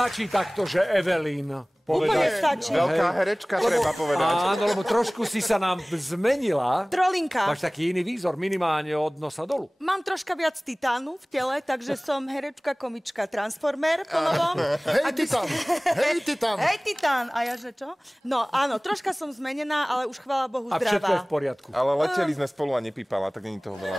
stačí takto, že Evelyn Úplne stačí. Veľká herečka, treba povedať. Áno, lebo trošku si sa nám zmenila. Trolinka. Máš taký iný výzor, minimálne od nosa dolu. Mám troška viac titánu v tele, takže som herečka, komička, transformer po novom. Hej, ste- Hej, Titan! Hej, titán! A ja že čo? No áno, troška som zmenená, ale už chvála Bohu A všetko je zdravá. v poriadku. Ale leteli sme spolu a nepípala, tak není toho veľa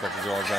tak veľa. že?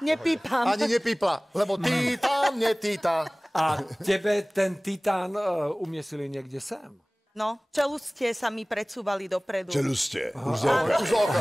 Nepípam. Ani nepípla, lebo Titan netýta. A tebe ten titán uh, umiestnili niekde sem. No, čelustie sa mi predsúvali dopredu. Čelustie. Už oko.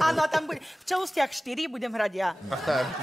áno, tam bude. V čelustiach 4 budem hrať ja.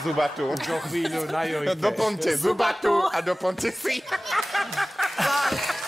Zubatu. Do chvíľu na jojke. Doplňte zubatu a doplňte si.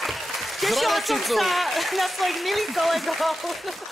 Tešila som sa na svojich milých kolegov.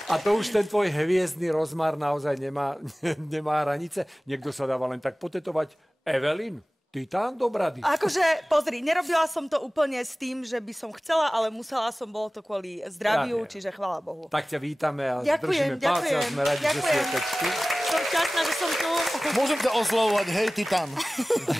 A to už ten tvoj hviezdny rozmar naozaj nemá, nemá hranice. Niekto sa dáva len tak potetovať. Evelyn, titán do brady. Akože, pozri, nerobila som to úplne s tým, že by som chcela, ale musela som, bolo to kvôli zdraviu, Ja čiže chvála Bohu. Tak ťa vítame a Ďakujem, držíme palce a sme radi, že si ďakujem. opäť tu. Som šťastná, že som tu. Môžem ťa oslovovať, hej, Titan.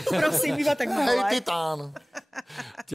Prosím, iba tak Hej. Titan.